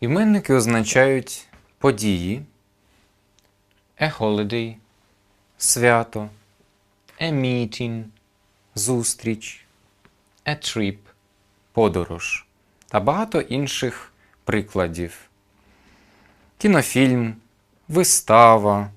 Іменники означають події, a holiday, свято, a meeting, зустріч, a trip, подорож та багато інших прикладів. Кінофільм, вистава,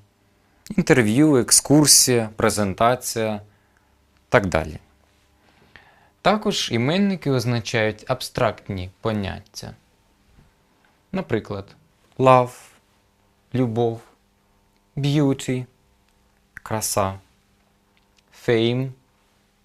інтерв'ю, екскурсія, презентація так далі. Також іменники означають абстрактні поняття. Наприклад, love, любов, beauty, краса, fame,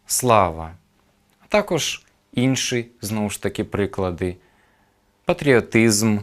слава, а також інші, знову ж таки, приклади патріотизм,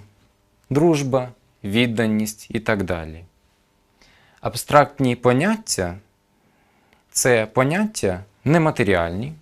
дружба, відданість і так далі. Абстрактні поняття це поняття нематеріальні.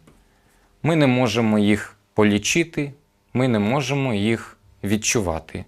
Ми не можемо їх полічити, ми не можемо їх відчувати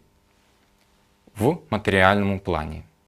в матеріальному плані.